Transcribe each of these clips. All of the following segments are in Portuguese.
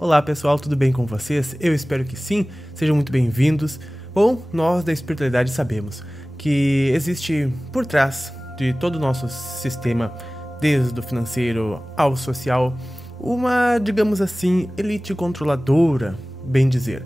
Olá pessoal, tudo bem com vocês? Eu espero que sim, sejam muito bem-vindos. Bom, nós da espiritualidade sabemos que existe por trás de todo o nosso sistema, desde o financeiro ao social, uma, digamos assim, elite controladora, bem dizer.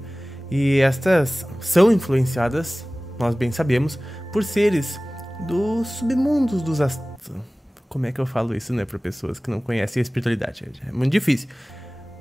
E estas são influenciadas, nós bem sabemos, por seres dos submundos dos astros. Como é que eu falo isso, né, para pessoas que não conhecem a espiritualidade? É muito difícil.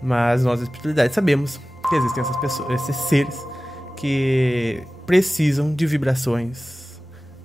Mas nós da espiritualidade sabemos que existem essas pessoas, esses seres que precisam de vibrações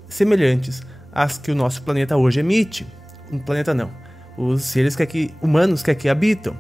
semelhantes às que o nosso planeta hoje emite. Um planeta não. Os seres que aqui, humanos que aqui habitam,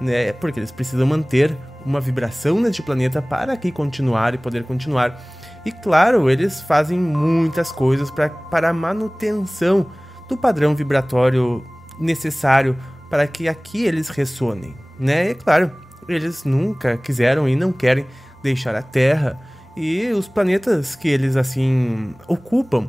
né? Porque eles precisam manter uma vibração neste planeta para aqui continuar e poder continuar. E claro, eles fazem muitas coisas pra, para a manutenção do padrão vibratório necessário para que aqui eles ressonem né? E claro, eles nunca quiseram e não querem deixar a Terra e os planetas que eles assim ocupam.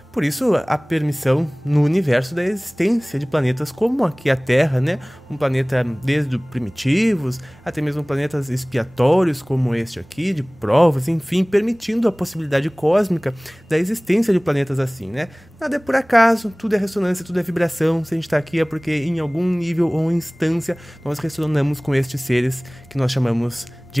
Por isso, a permissão no universo da existência de planetas como aqui a Terra, né? Um planeta desde primitivos, até mesmo planetas expiatórios como este aqui, de provas, enfim, permitindo a possibilidade cósmica da existência de planetas assim, né? Nada é por acaso, tudo é ressonância, tudo é vibração. Se a gente está aqui é porque em algum nível ou instância nós ressonamos com estes seres que nós chamamos de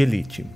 elite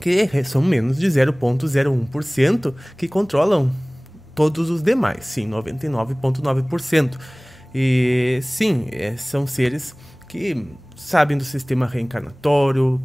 que são menos de 0,01% que controlam todos os demais, sim, 99,9%. E sim, é, são seres que sabem do sistema reencarnatório,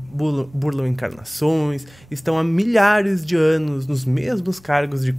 burlam encarnações, estão há milhares de anos nos mesmos cargos de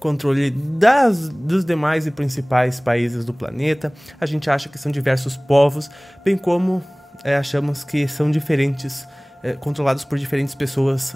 controle das, dos demais e principais países do planeta. A gente acha que são diversos povos, bem como é, achamos que são diferentes, é, controlados por diferentes pessoas,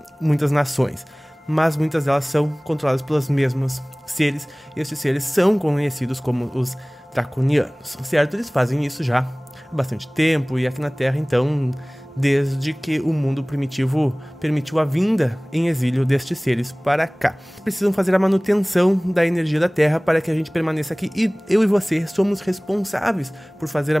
muitas nações mas muitas delas são controladas pelos mesmos seres. E esses seres são conhecidos como os draconianos, certo? Eles fazem isso já há bastante tempo e aqui na Terra, então, desde que o mundo primitivo permitiu a vinda em exílio destes seres para cá. Precisam fazer a manutenção da energia da Terra para que a gente permaneça aqui e eu e você somos responsáveis por fazer a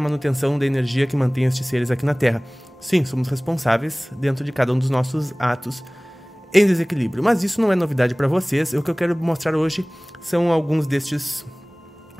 manutenção da energia que mantém estes seres aqui na Terra. Sim, somos responsáveis dentro de cada um dos nossos atos em desequilíbrio. Mas isso não é novidade para vocês. O que eu quero mostrar hoje são alguns destes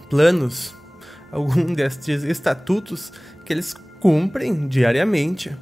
planos, alguns destes estatutos que eles cumprem diariamente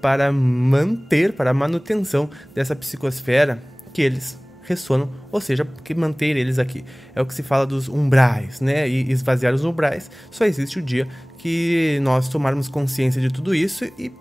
para manter, para manutenção dessa psicosfera que eles ressonam, ou seja, que manter eles aqui. É o que se fala dos umbrais, né? E esvaziar os umbrais. Só existe o dia que nós tomarmos consciência de tudo isso e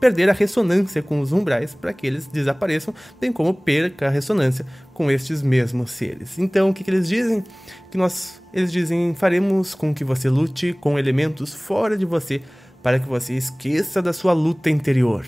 perder a ressonância com os umbrais para que eles desapareçam, bem como perca a ressonância com estes mesmos seres. Então, o que, que eles dizem? Que nós, eles dizem, faremos com que você lute com elementos fora de você para que você esqueça da sua luta interior.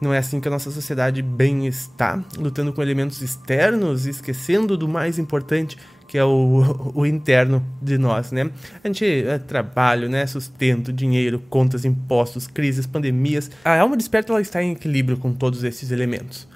Não é assim que a nossa sociedade bem está, lutando com elementos externos, esquecendo do mais importante, que é o, o interno de nós, né? A gente é trabalho, né? Sustento, dinheiro, contas, impostos, crises, pandemias. A alma desperta ela está em equilíbrio com todos esses elementos.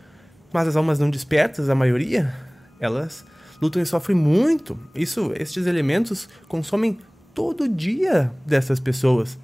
Mas as almas não despertas, a maioria, elas lutam e sofrem muito. Isso, estes elementos consomem todo dia dessas pessoas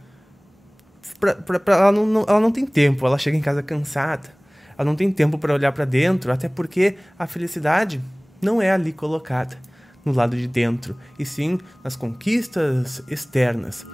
pra, pra, pra ela, não, não, ela não tem tempo, ela chega em casa cansada, ela não tem tempo para olhar para dentro, até porque a felicidade não é ali colocada no lado de dentro, e sim nas conquistas externas,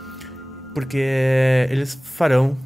porque eles farão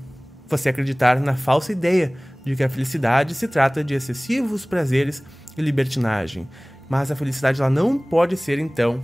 você acreditar na falsa ideia de que a felicidade se trata de excessivos prazeres e libertinagem. Mas a felicidade ela não pode ser então,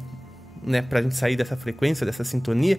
né, para a gente sair dessa frequência, dessa sintonia,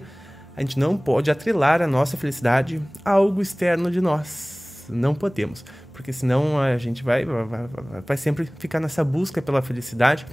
a gente não pode atrelar a nossa felicidade a algo externo de nós. Não podemos, porque senão a gente vai, vai, vai sempre ficar nessa busca pela felicidade,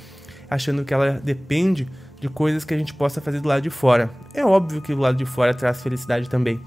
achando que ela depende de coisas que a gente possa fazer do lado de fora. É óbvio que do lado de fora traz felicidade também,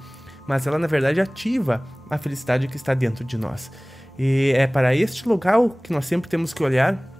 mas ela na verdade ativa a felicidade que está dentro de nós. E é para este local que nós sempre temos que olhar,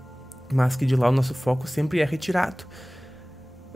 mas que de lá o nosso foco sempre é retirado.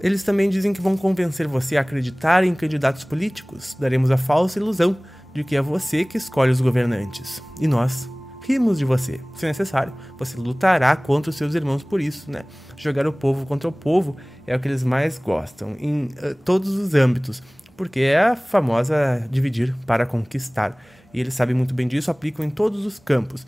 Eles também dizem que vão convencer você a acreditar em candidatos políticos. Daremos a falsa ilusão de que é você que escolhe os governantes. E nós rimos de você. Se necessário, você lutará contra os seus irmãos por isso, né? Jogar o povo contra o povo é o que eles mais gostam, em uh, todos os âmbitos. porque é a famosa dividir para conquistar. E eles sabem muito bem disso, aplicam em todos os campos.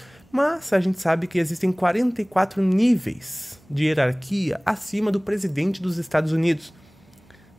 Mas a gente sabe que existem 44 níveis de hierarquia acima do presidente dos Estados Unidos,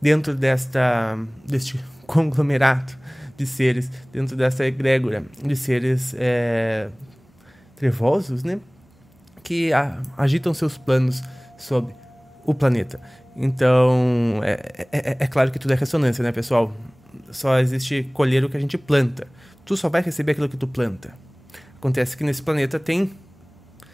dentro desta, deste conglomerado de seres, dentro dessa egrégora de seres é, trevosos, né? Que agitam seus planos sobre o planeta. Então, é, é, é, claro que tudo é ressonância, né, pessoal? Só existe colher o que a gente planta. Tu só vai receber aquilo que tu planta. Acontece que nesse planeta tem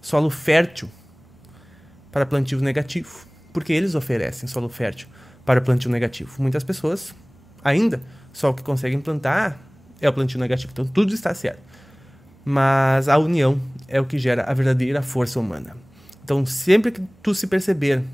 solo fértil para plantio negativo, porque eles oferecem solo fértil para plantio negativo. Muitas pessoas ainda só o que conseguem plantar é o plantio negativo. Então tudo está certo. Mas a união é o que gera a verdadeira força humana. Então sempre que tu se perceber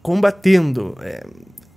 combatendo, é,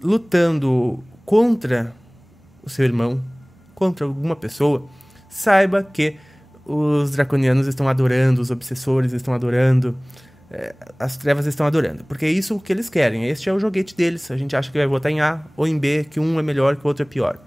lutando contra o seu irmão, contra alguma pessoa, saiba que os draconianos estão adorando, os obsessores estão adorando, é, as trevas estão adorando. Porque é isso que eles querem. Este é o joguete deles. A gente acha que vai votar em A ou em B, que um é melhor que o outro é pior.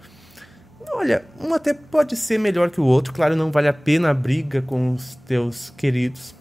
Olha, um até pode ser melhor que o outro, claro, não vale a pena a briga com os teus queridos.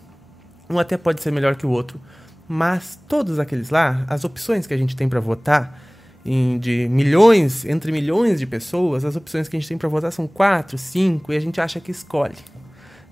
Um até pode ser melhor que o outro, mas todos aqueles lá, as opções que a gente tem para votar, em, de milhões, entre milhões de pessoas, as opções que a gente tem para votar são quatro, cinco, e a gente acha que escolhe.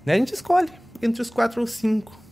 Né? A gente escolhe entre os quatro ou cinco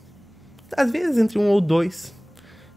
às vezes entre um ou dois,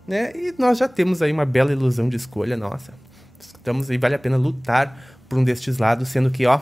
né? E nós já temos aí uma bela ilusão de escolha nossa. Estamos aí, vale a pena lutar por um destes lados, sendo que, ó,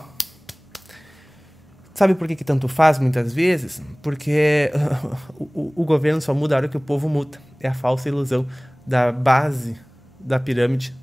Sabe por que, que tanto faz muitas vezes? Porque o, o, governo só muda a hora que o povo muda. É a falsa ilusão da base da pirâmide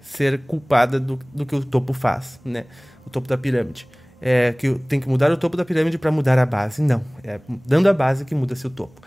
ser culpada do, do que o topo faz, né? O topo da pirâmide. É que tem que mudar o topo da pirâmide para mudar a base. Não. É dando a base que muda-se o topo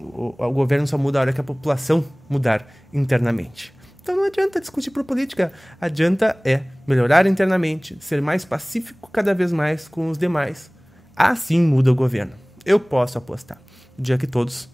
o, o governo só muda a hora que a população mudar internamente. Então não adianta discutir por política, adianta é melhorar internamente, ser mais pacífico cada vez mais com os demais. Assim muda o governo. Eu posso apostar. O dia que todos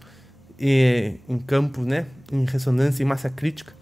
em campo, né, em ressonância e massa crítica,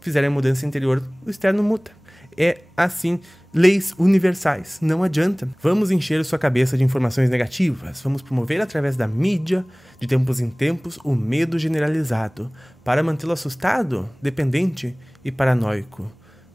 fizerem a mudança interior, o externo muda. É assim leis universais. Não adianta. Vamos encher sua cabeça de informações negativas. Vamos promover através da mídia, de tempos em tempos, o medo generalizado, para mantê-lo assustado, dependente e paranoico,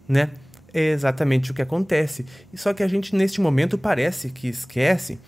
né? É exatamente o que acontece. Só que a gente neste momento parece que esquece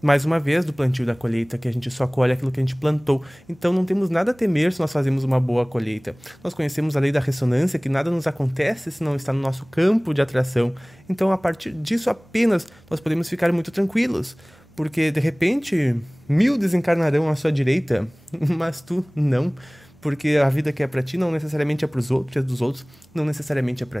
mais uma vez, do plantio da colheita, que a gente só colhe aquilo que a gente plantou. Então não temos nada a temer se nós fazemos uma boa colheita. Nós conhecemos a lei da ressonância, que nada nos acontece se não está no nosso campo de atração. Então, a partir disso apenas, nós podemos ficar muito tranquilos. Porque, de repente, mil desencarnarão à sua direita, mas tu não. Porque a vida que é para ti não necessariamente é para os outros, a dos outros não necessariamente é para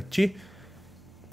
ti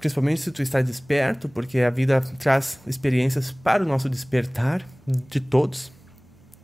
principalmente se tu está desperto, porque a vida traz experiências para o nosso despertar de todos.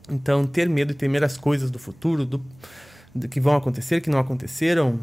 Então, ter medo e temer as coisas do futuro, do, do que vão acontecer, que não aconteceram,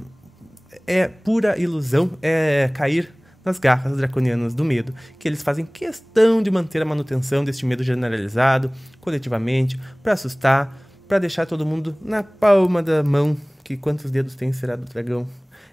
é pura ilusão, é cair nas garras draconianas do medo, que eles fazem questão de manter a manutenção deste medo generalizado, coletivamente, para assustar, para deixar todo mundo na palma da mão, que quantos dedos tem será do dragão.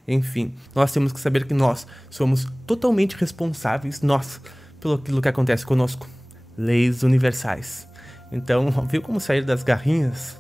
Enfim, nós temos que saber que nós somos totalmente responsáveis, nós, pelo aquilo que acontece conosco. Leis universais. Então, viu como sair das garrinhas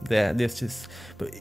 de, destes.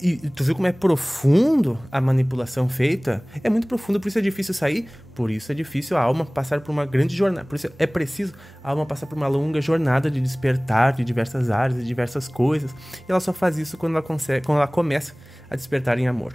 E tu viu como é profundo a manipulação feita? É muito profundo, por isso é difícil sair, por isso é difícil a alma passar por uma grande jornada. Por isso é preciso a alma passar por uma longa jornada de despertar de diversas áreas, de diversas coisas. E ela só faz isso quando ela, consegue, quando ela começa a despertar em amor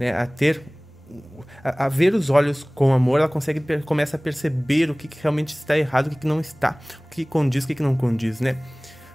né, a ter a, a, ver os olhos com amor, ela consegue começa a perceber o que, que realmente está errado, o que, que, não está, o que condiz, o que, que não condiz, né?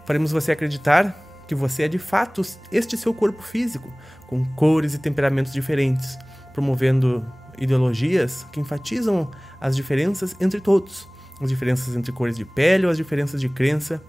Faremos você acreditar que você é de fato este seu corpo físico, com cores e temperamentos diferentes, promovendo ideologias que enfatizam as diferenças entre todos, as diferenças entre cores de pele ou as diferenças de crença,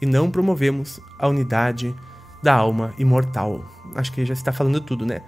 e não promovemos a unidade da alma imortal. Acho que já está falando tudo, né?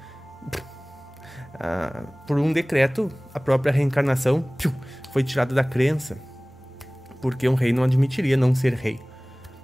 Ah, por um decreto, a própria reencarnação piu, foi tirada da crença, porque um rei não admitiria não ser rei.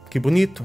Que bonito,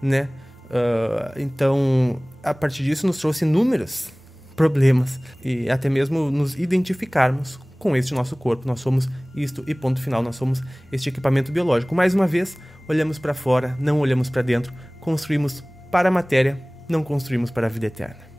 né? Uh, então, a partir disso, nos trouxe inúmeros problemas e até mesmo nos identificarmos com este nosso corpo. Nós somos isto e ponto final, nós somos este equipamento biológico. Mais uma vez, olhamos para fora, não olhamos para dentro, construímos para a matéria, não construímos para a vida eterna.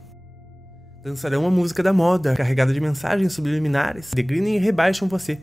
Dançarão a música da moda, carregada de mensagens subliminares, degrinem e rebaixam você,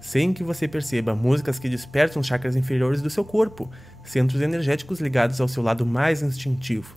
sem que você perceba, músicas que despertam chakras inferiores do seu corpo, centros energéticos ligados ao seu lado mais instintivo,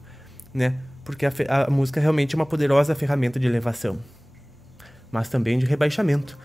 né? Porque a, a música realmente é uma poderosa ferramenta de elevação, mas também de rebaixamento.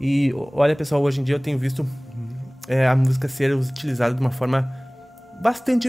E olha, pessoal, hoje em dia eu tenho visto é, a música ser utilizada de uma forma bastante,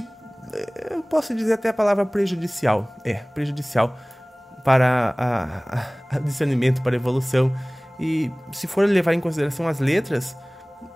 é, eu posso dizer até a palavra prejudicial, é prejudicial para a, a, discernimento, para a evolução. E se for levar em consideração as letras,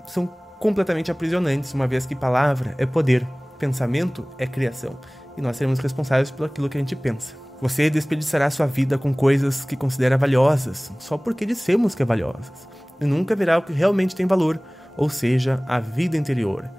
são completamente aprisionantes, uma vez que palavra é poder, pensamento é criação, e nós seremos responsáveis por aquilo que a gente pensa. Você desperdiçará sua vida com coisas que considera valiosas, só porque dissemos que é valiosas, e nunca verá o que realmente tem valor, ou seja, a vida interior,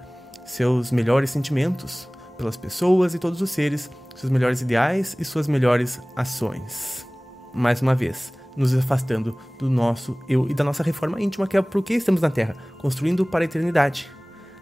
seus melhores sentimentos pelas pessoas e todos os seres, seus melhores ideais e suas melhores ações. Mais uma vez, nos afastando do nosso eu e da nossa reforma íntima, que é por que estamos na Terra, construindo para a eternidade.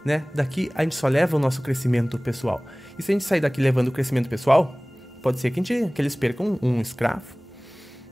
Né? Daqui a gente só leva o nosso crescimento pessoal. E se a gente sair daqui levando o crescimento pessoal, pode ser que, a gente, que eles percam um, escravo,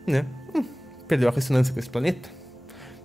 né? Hum, perdeu a ressonância com esse planeta.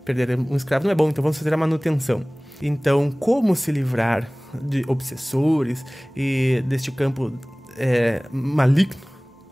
Perder um escravo não é bom, então vamos fazer a manutenção. Então, como se livrar de obsessores e deste campo é, maligno?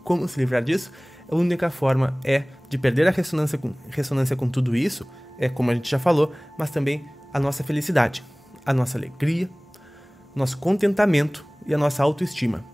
Como se livrar disso? A única forma é de perder a ressonância com, ressonância com tudo isso, é como a gente já falou, mas também a nossa felicidade, a nossa alegria, nosso contentamento e a nossa autoestima.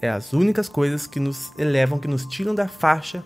É as únicas coisas que nos elevam, que nos tiram da faixa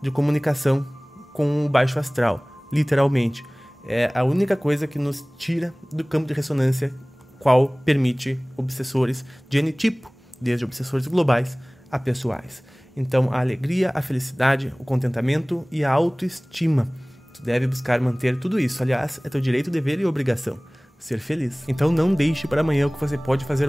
de comunicação com o baixo astral, literalmente. É a única coisa que nos tira do campo de ressonância, qual permite obsessores de N tipo, desde obsessores globais a pessoais. Então, a alegria, a felicidade, o contentamento e a autoestima. Tu deve buscar manter tudo isso. Aliás, é teu direito, dever e obrigação ser feliz. Então não deixe para amanhã o que você pode fazer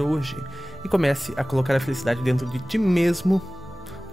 hoje e comece a colocar a felicidade dentro de ti mesmo,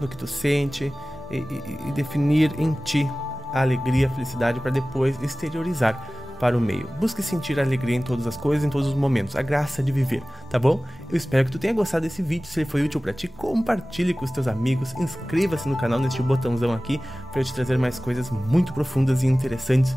no que tu sente e, e, e definir em ti a alegria, a felicidade para depois exteriorizar para o meio. Busque sentir alegria em todas as coisas, em todos os momentos, a graça de viver, tá bom? Eu espero que tu tenha gostado desse vídeo. Se ele foi útil para ti, compartilhe com os teus amigos, inscreva-se no canal neste botãozão aqui para eu te trazer mais coisas muito profundas e interessantes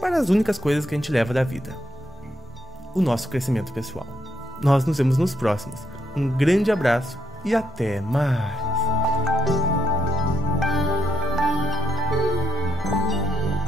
para as únicas coisas que a gente leva da vida. O nosso crescimento pessoal. Nós nos vemos nos próximos. Um grande abraço e até mais.